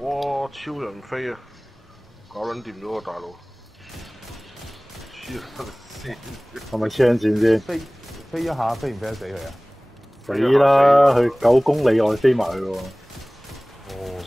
哇！超人飛啊，搞撚掂咗個大佬，黐撚線。係咪黐緊線先？飛飛一下，飛唔飛得死佢啊？死啦！佢九公里外飛埋去喎。哦，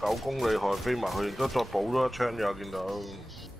九公里外飛埋去，然之後再補多一槍又見到。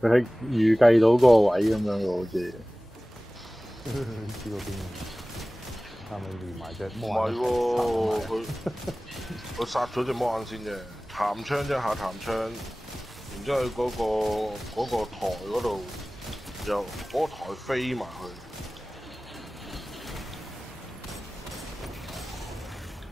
佢喺預計到嗰個位咁樣嘅，好似。知道邊？係咪連埋隻唔魔係喎，佢佢殺咗隻魔眼先啫，彈槍一下彈槍，然之後佢嗰、個嗰、個台嗰度又嗰、個台飛埋去，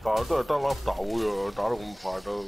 但係都係得粒豆啫，打到咁快都。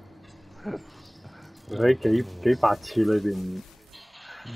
佢喺幾幾百次裏邊，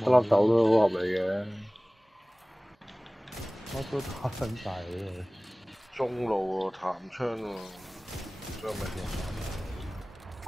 得粒豆都好合理嘅。乜都打緊晒嘅。中路喎，彈槍喎，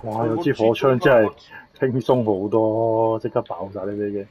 哇！有支火槍真係輕鬆好多，即刻爆晒啲飛機。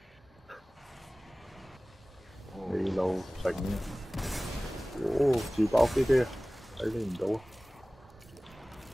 你路整，哦，自爆飛機啊！睇你唔到啊！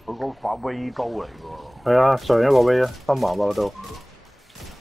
佢嗰把威刀嚟喎。係啊，上一個 V 啊，深藍嗰度。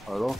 係咯，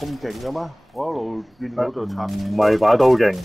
咁勁嘅咩？我一路見到就拆，唔係把刀勁，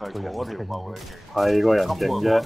係嗰條茂嚟嘅。係個人勁啫。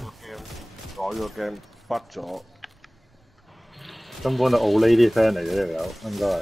改咗 game，畢咗。根本就奧呢啲 friend 嚟嘅條友，應該係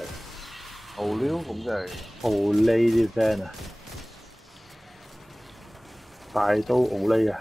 豪撩咁即係奧呢啲 friend 啊，大刀奧呢啊！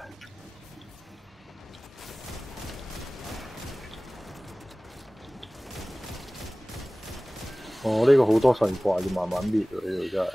哦，呢、個好多神怪要慢慢搣喎，呢度真係。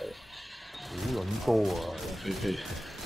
好撚多啊！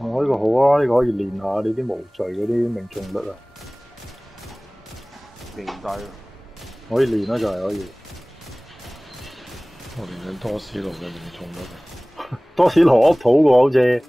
哦，呢、個好啊，呢、個可以練下你啲無罪嗰啲命中率啊，勁低。可以練啦就係可以。我練緊多士路嘅命中率，多士羅屋土喎，好似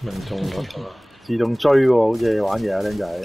命中率啊，自動追喎，好似玩嘢啊，僆仔。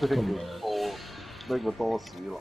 呢個多，呢個多士路。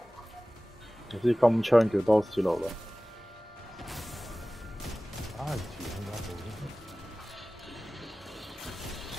有支金槍叫多士路啦。唉，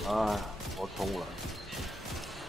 唉，我沖涼。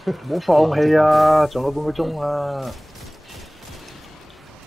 唔好放棄啊！仲有半個鐘啊！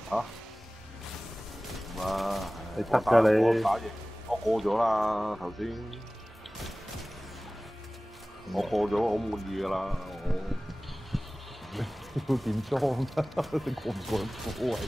嚇？唔啊！你得㗎你我打贏，我過咗啦頭先。我過咗，好滿意㗎啦。要件裝啊！你過唔過得火位？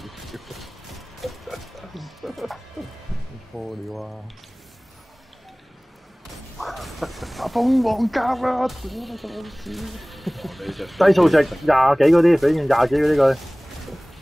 錯了啊！打瘋王甲啊！屌你個老屎！低數值廿幾嗰啲，俾件廿幾嗰啲佢。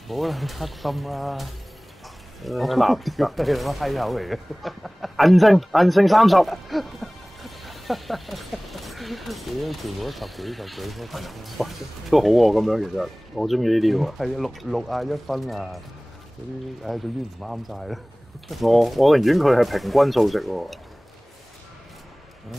冇啦，黑心啦！誒嗱，屌你乜閪口嚟嘅？銀性銀性三十，屌，全部都十幾十幾分。哇都好喎咁樣其實，我中意呢啲喎。係啊，六六啊一分啊！嗰啲唉，總之唔啱晒啦。我我寧願佢係平均數值喎，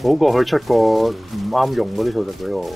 好過佢出個唔啱用嗰啲數值俾我喎。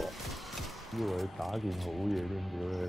以為你打件好嘢添，屌你！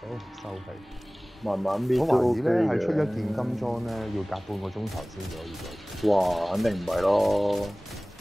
好收皮。慢慢搣我都 OK 疑咧係出一。件金裝咧，要隔半個鐘頭先至可以再出。哇，肯定唔係咯。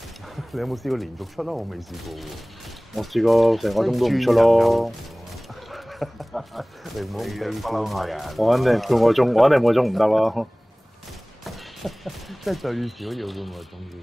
你有冇試過連續出啊？我未試過喎。我試過成個鐘都唔出咯。你唔好咁悲觀啊！我肯定半個鐘，我肯定半個鐘唔得咯。即係最少要半個鐘先。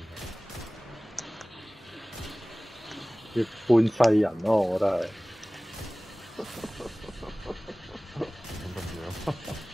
要半世人咯，我覺得係。咁樣。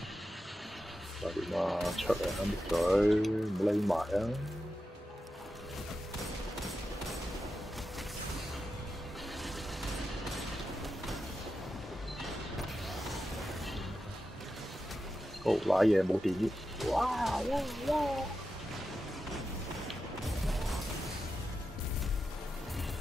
就點啊？出嚟啊！搣嘴，唔好匿埋啊！好，賴嘢冇電啲。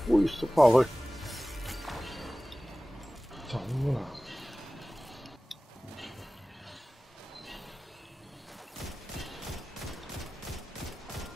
喂，縮翻落去。走啦！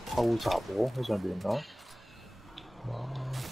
偷襲我喺上邊啊！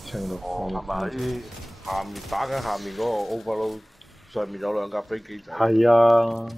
清到哦，係咪喺下面打緊下面嗰個 overload 上面有兩架飛機仔？係啊，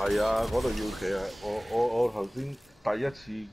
係啊，嗰度要企啊！我我我頭先第一次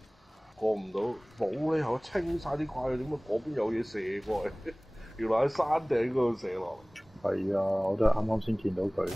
過唔到，冇咧，我清晒啲怪，點解嗰邊有嘢射過嚟？原來喺山頂嗰度射落嚟。係啊，我都係啱啱先見到佢。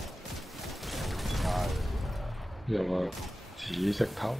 有個紫色頭，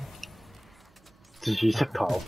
紫色頭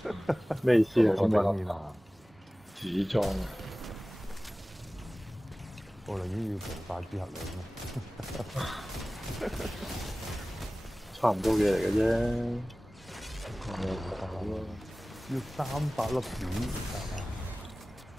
咩意思啊？我咁啊，對面啊，紫裝啊！我寧願要強化之核嚟差唔多嘢嚟嘅啫。咩？要三百粒子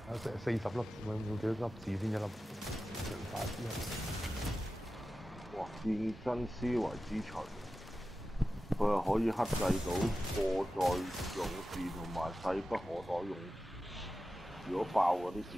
啊！四四十粒，有冇幾多粒子先一粒強化之核？哇！戰爭思維之錘，佢係可以克制到過載勇士同埋勢不可擋勇。如果爆嗰啲戰，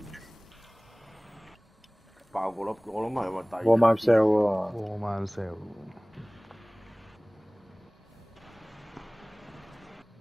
爆個粒，我諗係咪第 a Cell 啊嘛，War Man Cell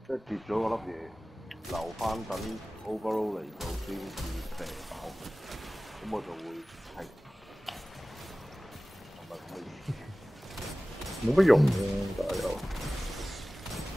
即係跌咗個粒嘢，留翻等 Overload 嚟到先至射爆，咁我就會停。係咪咁嘅意思？冇乜用嘅，但係又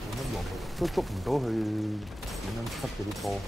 冇乜用，都捉唔到佢點樣出嗰啲波。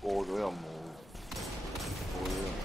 過咗又冇，過咗又冇。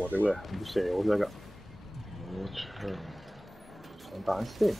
哇屌你，唔射我真㗎，好槍，上彈先。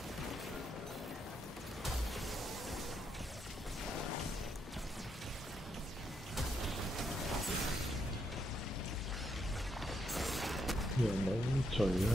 又冇罪啦！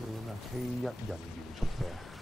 叫咩？K 一人元速嘅。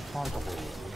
得翻十個。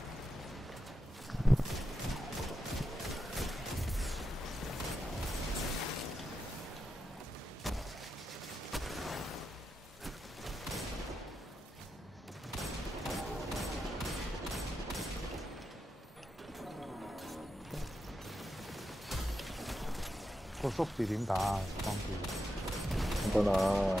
個縮字點打啊？當時等等啊，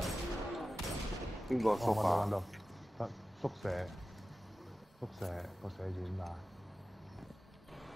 邊個哦縮啊揾？到揾到，得縮射，縮射個射字點打？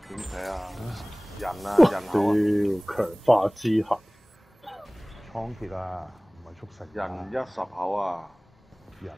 點寫啊？人啊，人屌口啊，強化之核，倉頡啊，唔係速成啊。人一十口啊！人